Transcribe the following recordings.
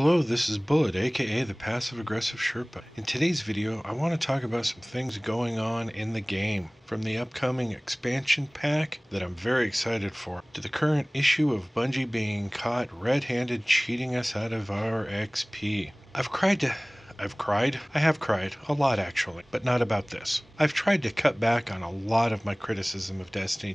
Hello, this is Bullet, aka the Passive Aggressive Sherpa. In today's video, I want to talk about some things going on in the game. From the upcoming expansion pack that I'm very excited for, to the current issue of Bungie being caught red handed cheating us out of our XP. I've cried to. I've cried. I have cried. A lot, actually. But not about this. I've tried to cut back on a lot of my criticism of Destiny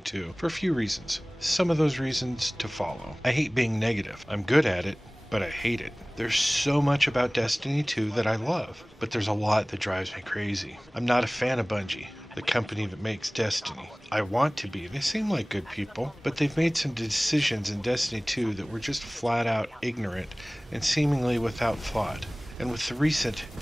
2 for a few reasons. Some of those reasons to follow. I hate being negative. I'm good at it, but I hate it. There's so much about Destiny 2 that I love, but there's a lot that drives me crazy. I'm not a fan of Bungie, the company that makes Destiny. I want to be. They seem like good people, but they've made some decisions in Destiny 2 that were just flat out ignorant and seemingly without thought. And with the recent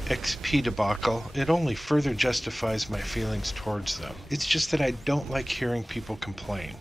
XP debacle, it only further justifies my feelings towards them. It's just that I don't like hearing people complain,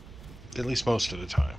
at least most of the time.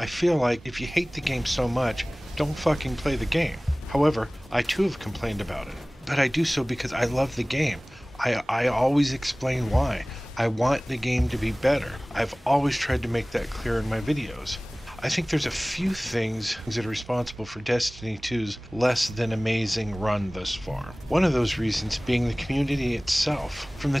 I feel like if you hate the game so much, don't fucking play the game. However, I too have complained about it, but I do so because I love the game. I, I always explain why. I want the game to be better. I've always tried to make that clear in my videos. I think there's a few things that are responsible for Destiny 2's less than amazing run thus far. One of those reasons being the community itself. From the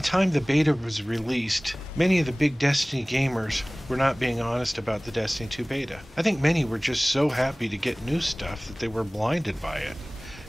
time the beta was released, many of the big Destiny gamers were not being honest about the Destiny 2 beta. I think many were just so happy to get new stuff that they were blinded by it.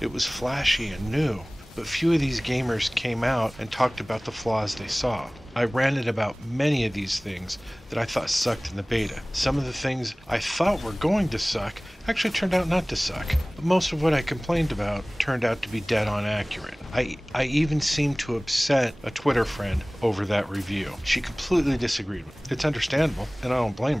It was flashy and new but few of these gamers came out and talked about the flaws they saw. I ranted about many of these things that I thought sucked in the beta. Some of the things I thought were going to suck actually turned out not to suck. But most of what I complained about turned out to be dead on accurate. I, I even seemed to upset a Twitter friend over that review. She completely disagreed with it. It's understandable, and I don't blame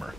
her.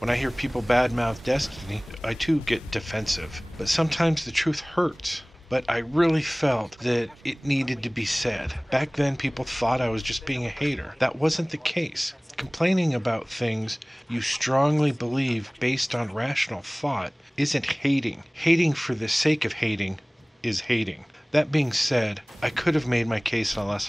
When I hear people badmouth Destiny, I too get defensive. But sometimes the truth hurts but I really felt that it needed to be said. Back then, people thought I was just being a hater. That wasn't the case. Complaining about things you strongly believe based on rational thought isn't hating. Hating for the sake of hating is hating. That being said, I could have made my case in a less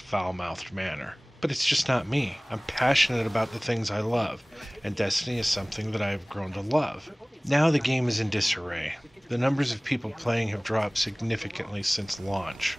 foul mouthed manner. But it's just not me. I'm passionate about the things I love, and Destiny is something that I have grown to love. Now the game is in disarray. The numbers of people playing have dropped significantly since launch.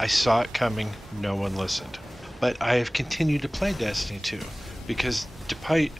I saw it coming, no one listened. But I have continued to play Destiny 2 because despite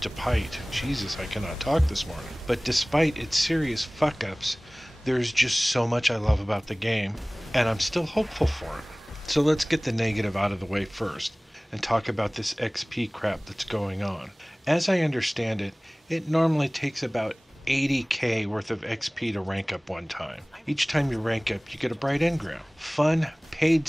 despite Jesus, I cannot talk this morning. But despite its serious fuck ups, there's just so much I love about the game, and I'm still hopeful for it. So let's get the negative out of the way first and talk about this XP crap that's going on. As I understand it, it normally takes about 80k worth of XP to rank up one time. Each time you rank up, you get a bright engram. Fun, paid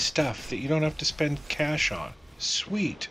stuff that you don't have to spend cash on. Sweet.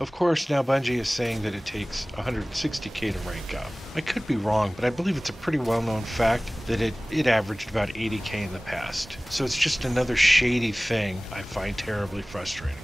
Of course, now Bungie is saying that it takes 160k to rank up. I could be wrong, but I believe it's a pretty well known fact that it, it averaged about 80k in the past. So it's just another shady thing I find terribly frustrating.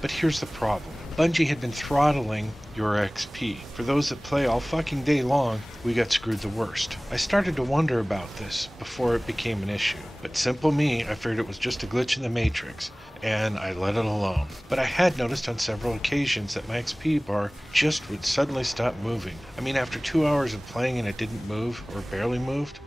But here's the problem Bungie had been throttling your XP. For those that play all fucking day long, we got screwed the worst. I started to wonder about this before it became an issue. But simple me, I figured it was just a glitch in the matrix, and I let it alone. But I had noticed on several occasions that my XP bar just would suddenly stop moving. I mean, after two hours of playing and it didn't move, or barely moved.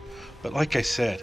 But like I said,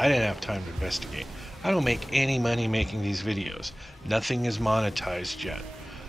I didn't have time to investigate. I don't make any money making these videos. Nothing is monetized yet.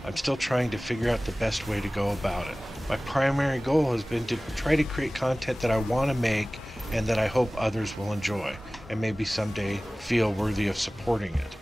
I'm still trying to figure out the best way to go about it. My primary goal has been to try to create content that I want to make and that I hope others will enjoy and maybe someday feel worthy of supporting it.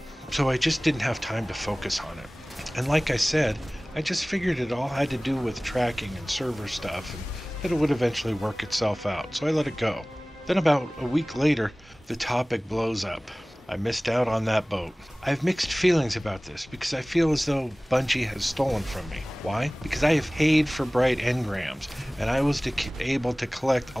So I just didn't have time to focus on it. And like I said, I just figured it all had to do with tracking and server stuff and that it would eventually work itself out, so I let it go. Then about a week later, the topic blows up. I missed out on that boat. I have mixed feelings about this because I feel as though Bungie has stolen from me. Why? Because I have paid for bright engrams and I was able to collect a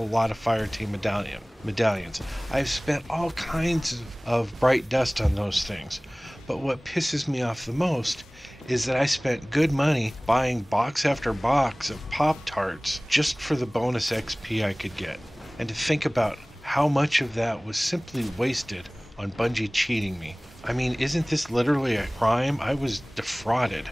lot of Fireteam medallion medallions. I've spent all kinds of, of bright dust on those things. But what pisses me off the most is that I spent good money buying box after box of Pop Tarts just for the bonus XP I could get. And to think about how much of that was simply wasted on Bungie cheating me. I mean, isn't this literally a crime? I was defrauded,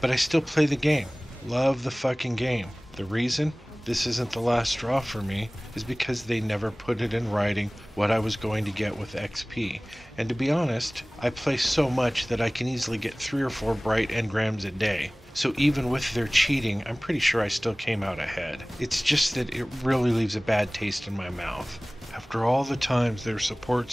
but I still play the game. Love the fucking game. The reason? this isn't the last straw for me is because they never put it in writing what I was going to get with XP. And to be honest, I play so much that I can easily get three or four bright engrams a day. So even with their cheating, I'm pretty sure I still came out ahead. It's just that it really leaves a bad taste in my mouth. After all the times their support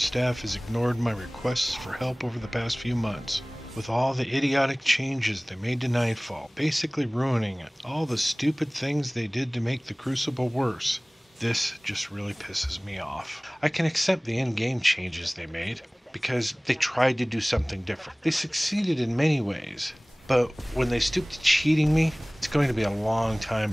staff has ignored my requests for help over the past few months, with all the idiotic changes they made to Nightfall, basically ruining it, all the stupid things they did to make the Crucible worse. This just really pisses me off. I can accept the in-game changes they made, because they tried to do something different. They succeeded in many ways, but when they stoop to cheating me, it's going to be a long time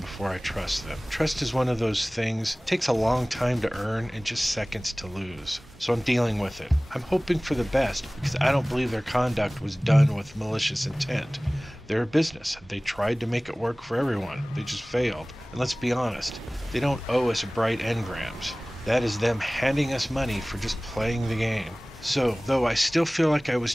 before I trust them. Trust is one of those things, takes a long time to earn and just seconds to lose. So I'm dealing with it. I'm hoping for the best because I don't believe their conduct was done with malicious intent. They're a business. They tried to make it work for everyone. They just failed. And let's be honest, they don't owe us bright engrams. That is them handing us money for just playing the game. So, though I still feel like I was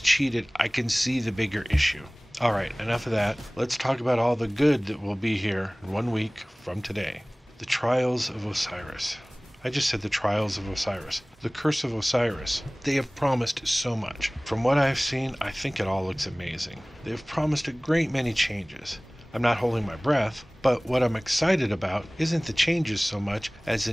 cheated, I can see the bigger issue. All right, enough of that. Let's talk about all the good that will be here one week from today. The Trials of Osiris. I just said the Trials of Osiris. The Curse of Osiris. They have promised so much. From what I've seen, I think it all looks amazing. They have promised a great many changes. I'm not holding my breath, but what I'm excited about isn't the changes so much as the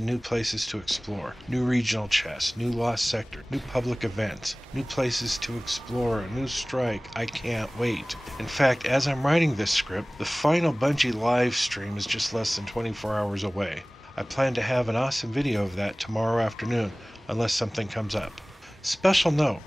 new places to explore. New regional chests, new lost sector, new public events, new places to explore, a new strike. I can't wait. In fact, as I'm writing this script, the final Bungie live stream is just less than 24 hours away. I plan to have an awesome video of that tomorrow afternoon, unless something comes up. Special note,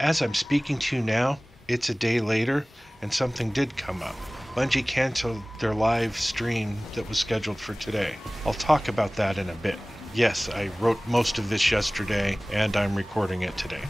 as I'm speaking to you now, it's a day later, and something did come up. Bungie canceled their live stream that was scheduled for today. I'll talk about that in a bit. Yes, I wrote most of this yesterday and I'm recording it today.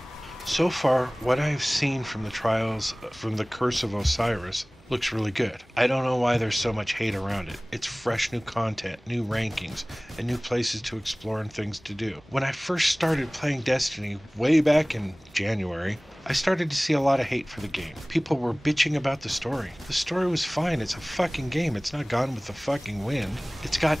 So far, what I've seen from the trials from the Curse of Osiris looks really good. I don't know why there's so much hate around it. It's fresh new content, new rankings, and new places to explore and things to do. When I first started playing Destiny way back in January, I started to see a lot of hate for the game. People were bitching about the story. The story was fine. It's a fucking game. It's not gone with the fucking wind. It's got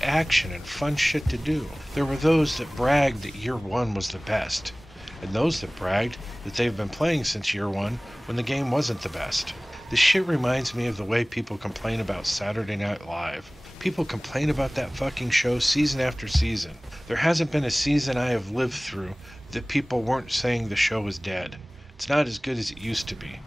action and fun shit to do. There were those that bragged that year one was the best, and those that bragged that they've been playing since year one when the game wasn't the best. This shit reminds me of the way people complain about Saturday Night Live. People complain about that fucking show season after season. There hasn't been a season I have lived through that people weren't saying the show is dead. It's not as good as it used to be.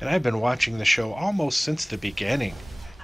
And I've been watching the show almost since the beginning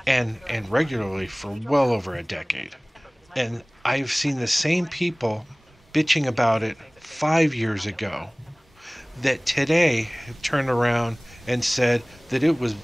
and and regularly for well over a decade. And I've seen the same people bitching about it 5 years ago that today have turned around and said that it was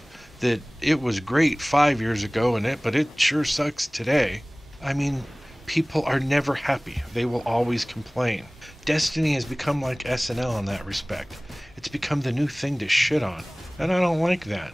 that it was great 5 years ago and it but it sure sucks today. I mean, people are never happy. They will always complain. Destiny has become like SNL in that respect. It's become the new thing to shit on, and I don't like that.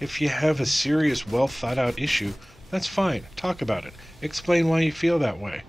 If you have a serious, well thought out issue, that's fine. Talk about it. Explain why you feel that way.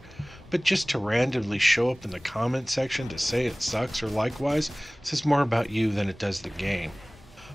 But just to randomly show up in the comment section to say it sucks or likewise says more about you than it does the game.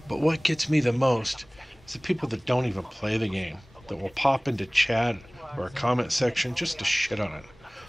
But what gets me the most is the people that don't even play the game, that will pop into chat or a comment section just to shit on it.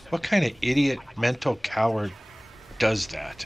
What kind of idiot, mental coward does that.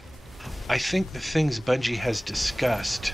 I think the things Bungie has discussed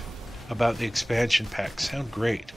about the expansion pack sound great.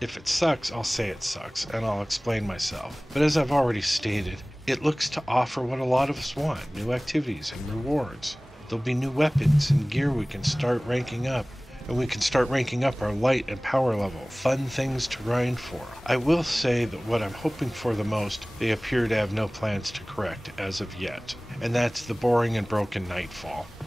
If it sucks, I'll say it sucks, and I'll explain myself. But as I've already stated, it looks to offer what a lot of us want new activities and rewards. There'll be new weapons and gear we can start ranking up, and we can start ranking up our light and power level. Fun things to grind for. I will say that what I'm hoping for the most, they appear to have no plans to correct as of yet, and that's the boring and broken Nightfall.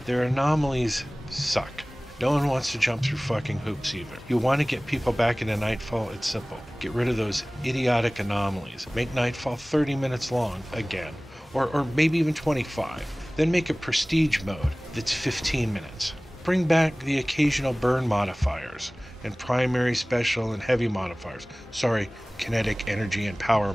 Their anomalies suck. No one wants to jump through fucking hoops either. You want to get people back into Nightfall, it's simple. Get rid of those idiotic anomalies. Make Nightfall 30 minutes long again, or, or maybe even 25. Then make a prestige mode that's 15 minutes. Bring back the occasional burn modifiers and primary, special, and heavy modifiers. Sorry, kinetic, energy, and power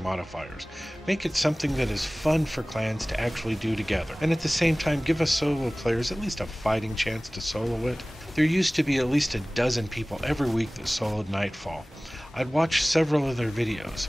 modifiers. Make it something that is fun for clans to actually do together. And at the same time, give us solo players at least a fighting chance to solo it. There used to be at least a dozen people every week that soloed Nightfall. I'd watch several of their videos.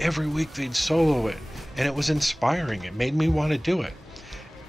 Every week they'd solo it, and it was inspiring. It made me want to do it.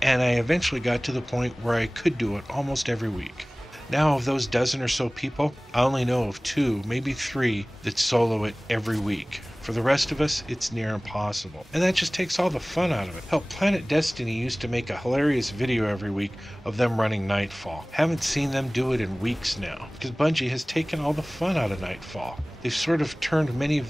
And I eventually got to the point where I could do it almost every week. Now, of those dozen or so people, I only know of two, maybe three, that solo it every week. For the rest of us, it's near impossible. And that just takes all the fun out of it. Hell, Planet Destiny used to make a hilarious video every week of them running Nightfall. Haven't seen them do it in weeks now, because Bungie has taken all the fun out of Nightfall. They've sort of turned many of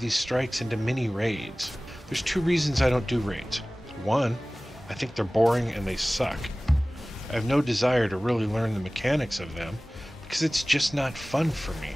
these strikes into mini raids. There's two reasons I don't do raids. One, I think they're boring and they suck. I have no desire to really learn the mechanics of them because it's just not fun for me.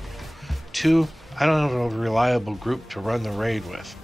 Two, I don't have a reliable group to run the raid with.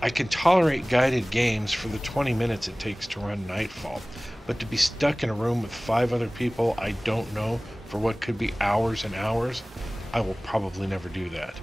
I can tolerate guided games for the 20 minutes it takes to run Nightfall, but to be stuck in a room with five other people I don't know for what could be hours and hours, I will probably never do that.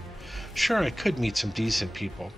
Sure, I could meet some decent people,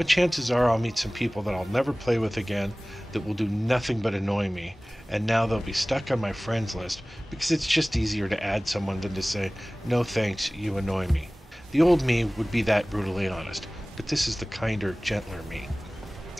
but chances are I'll meet some people that I'll never play with again that will do nothing but annoy me, and now they'll be stuck on my friends list because it's just easier to add someone than to say, no thanks, you annoy me. The old me would be that brutally honest, but this is the kinder, gentler me.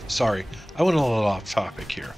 Sorry, I went a little off topic here.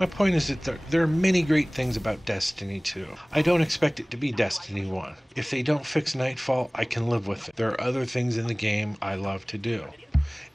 My point is that there, there, are many great things about Destiny 2. I don't expect it to be Destiny 1. If they don't fix Nightfall, I can live with it. There are other things in the game I love to do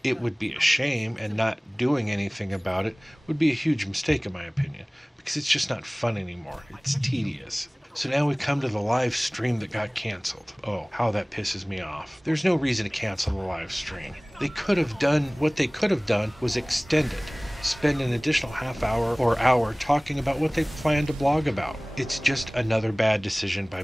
it would be a shame, and not doing anything about it would be a huge mistake, in my opinion, because it's just not fun anymore. It's tedious. So now we come to the live stream that got canceled. Oh, how that pisses me off. There's no reason to cancel the live stream. They could have done what they could have done was extend it spend an additional half hour or hour talking about what they plan to blog about. It's just another bad decision by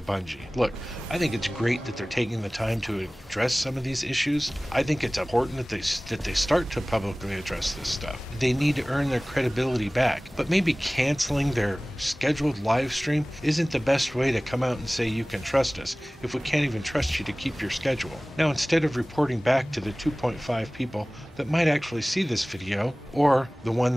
Bungie. Look, I think it's great that they're taking the time to address some of these issues. I think it's important that they that they start to publicly address this stuff. They need to earn their credibility back. But maybe canceling their scheduled live stream isn't the best way to come out and say you can trust us if we can't even trust you to keep your schedule. Now, instead of reporting back to the 2.5 people that might actually see this video or the the one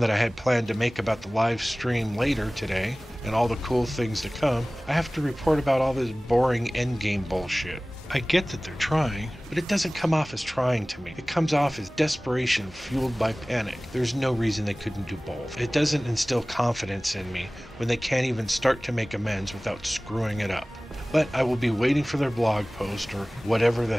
that I had planned to make about the live stream later today and all the cool things to come, I have to report about all this boring endgame bullshit. I get that they're trying, but it doesn't come off as trying to me. It comes off as desperation fueled by panic. There's no reason they couldn't do both. It doesn't instill confidence in me when they can't even start to make amends without screwing it up. But I will be waiting for their blog post or whatever the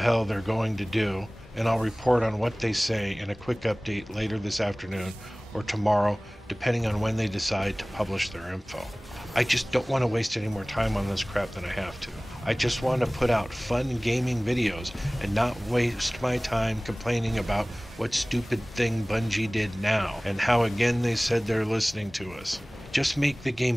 hell they're going to do, and I'll report on what they say in a quick update later this afternoon or tomorrow, depending on when they decide to publish their info. I just don't want to waste any more time on this crap than I have to. I just want to put out fun gaming videos and not waste my time complaining about what stupid thing Bungie did now and how again they said they're listening to us. Just make the game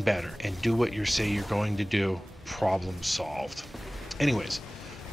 better and do what you say you're going to do. Problem solved. Anyways,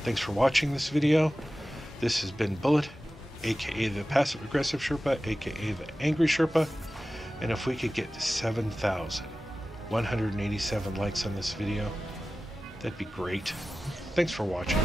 thanks for watching this video. This has been Bullet aka the passive aggressive Sherpa, aka the angry Sherpa. And if we could get to 7,187 likes on this video, that'd be great. Thanks for watching.